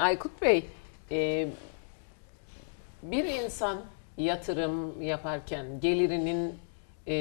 Aykut Bey, e, bir insan yatırım yaparken gelirinin e,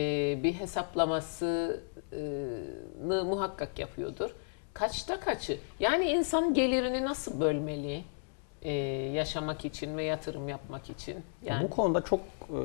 bir hesaplamasını muhakkak yapıyordur. Kaçta kaçı? Yani insan gelirini nasıl bölmeli e, yaşamak için ve yatırım yapmak için? Yani Bu konuda çok e,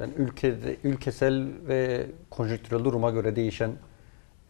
yani ülkede ülkesel ve konjonktürel duruma göre değişen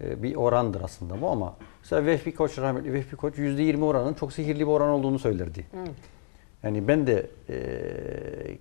bir orandır aslında bu ama mesela Vehbi Koç rahmetli Vehbi Koç %20 oranın çok sihirli bir oran olduğunu söylerdi. Yani ben de e,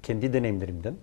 kendi deneyimlerimden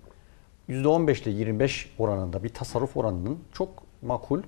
%15 ile 25 oranında bir tasarruf oranının çok makul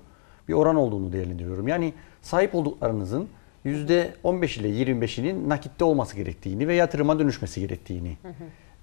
bir oran olduğunu değerlendiriyorum. Yani sahip olduklarınızın %15 ile 25'inin nakitte olması gerektiğini ve yatırıma dönüşmesi gerektiğini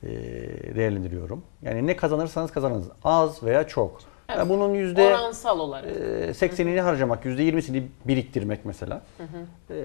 e, değerlendiriyorum. Yani ne kazanırsanız kazanınız az veya çok. Evet. Yani bunun yüzde oransal olarak. e, 80'ini harcamak, %20'sini biriktirmek mesela e,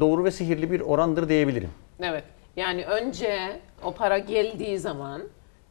doğru ve sihirli bir orandır diyebilirim. Evet. Yani önce o para geldiği zaman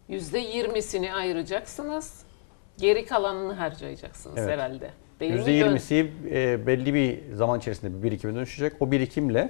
yüzde yirmisini ayıracaksınız. Geri kalanını harcayacaksınız Evet. herhalde. Değil mi? %20'si e, belli bir zaman içerisinde bir birikime dönüşecek. O birikimle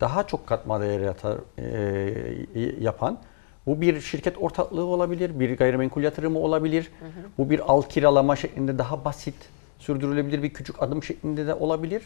daha çok katma değeri yatar, e, yapan bu bir şirket ortaklığı olabilir, bir gayrimenkul yatırımı olabilir. Bu bir al kiralama şeklinde daha basit, sürdürülebilir bir küçük adım şeklinde de olabilir.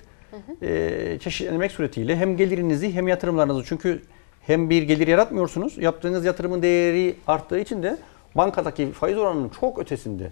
E, çeşitlenmek suretiyle hem gelirinizi hem yatırımlarınızı çünkü hem bir gelir yaratmıyorsunuz, yaptığınız yatırımın değeri arttığı için de bankadaki faiz oranının çok ötesinde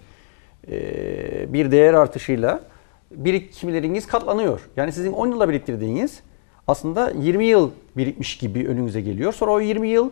e, bir değer artışıyla birikimleriniz katlanıyor. Yani sizin 10 yılda biriktirdiğiniz aslında 20 yıl birikmiş gibi önünüze geliyor. Sonra o 20 yıl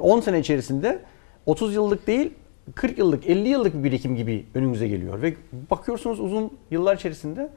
10 sene içerisinde 30 yıllık değil 40 yıllık 50 yıllık bir birikim gibi önünüze geliyor. Ve bakıyorsunuz uzun yıllar içerisinde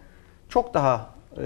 çok daha e,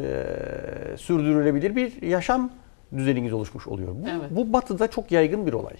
sürdürülebilir bir yaşam düzeniniz oluşmuş oluyor. Bu, Evet. bu batıda çok yaygın bir olay.